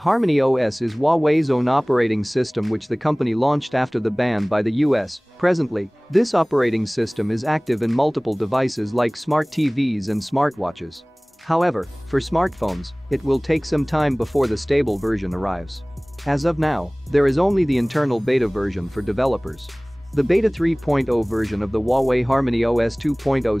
Harmony OS is Huawei's own operating system which the company launched after the ban by the US. Presently, this operating system is active in multiple devices like smart TVs and smartwatches. However, for smartphones, it will take some time before the stable version arrives. As of now, there is only the internal beta version for developers. The Beta 3.0 version of the Huawei Harmony OS 2.0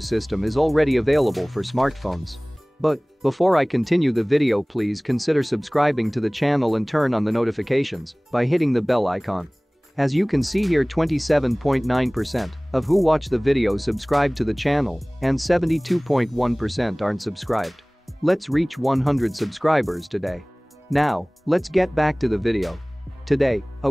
system is already available for smartphones. But, before I continue the video please consider subscribing to the channel and turn on the notifications by hitting the bell icon. As you can see here 27.9% of who watch the video subscribe to the channel and 72.1% aren't subscribed. Let's reach 100 subscribers today. Now, let's get back to the video. Today, a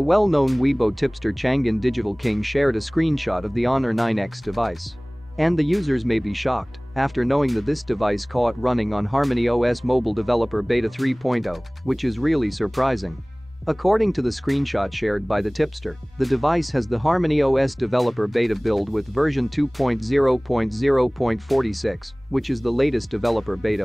well-known Weibo tipster Chang'an Digital King shared a screenshot of the Honor 9X device. And the users may be shocked after knowing that this device caught running on Harmony OS mobile developer beta 3.0, which is really surprising. According to the screenshot shared by the tipster, the device has the Harmony OS developer beta build with version 2.0.0.46, which is the latest developer beta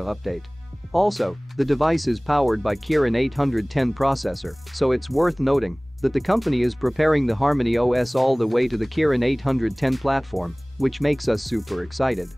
update. Also, the device is powered by Kirin 810 processor, so it's worth noting that the company is preparing the Harmony OS all the way to the Kirin 810 platform, which makes us super excited.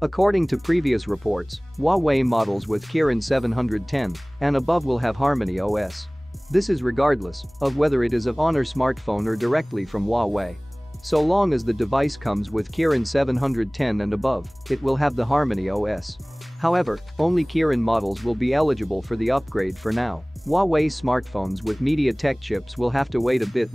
According to previous reports, Huawei models with Kirin 710 and above will have Harmony OS. This is regardless of whether it is a Honor smartphone or directly from Huawei. So long as the device comes with Kirin 710 and above, it will have the Harmony OS. However, only Kirin models will be eligible for the upgrade for now. Huawei smartphones with MediaTek chips will have to wait a bit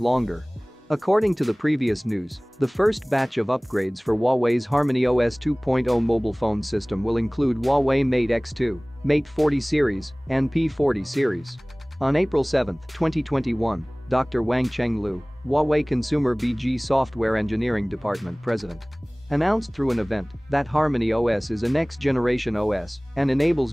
longer According to the previous news, the first batch of upgrades for Huawei's Harmony OS 2.0 mobile phone system will include Huawei Mate X2, Mate 40 series, and P40 series. On April 7, 2021, Dr. Wang Chenglu, Huawei Consumer BG Software Engineering Department President, announced through an event that Harmony OS is a next-generation OS and enables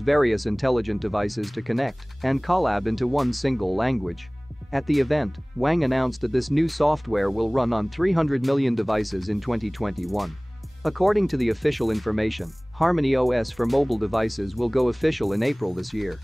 various intelligent devices to connect and collab into one single language. At the event, Wang announced that this new software will run on 300 million devices in 2021. According to the official information, Harmony OS for mobile devices will go official in April this year.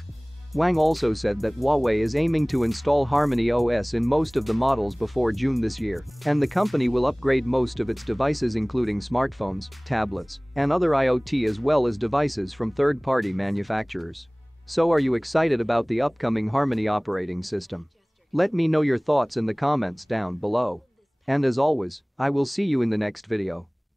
Wang also said that Huawei is aiming to install Harmony OS in most of the models before June this year, and the company will upgrade most of its devices including smartphones, tablets, and other IoT as well as devices from third-party manufacturers. So are you excited about the upcoming Harmony operating system? Let me know your thoughts in the comments down below. And as always, I will see you in the next video.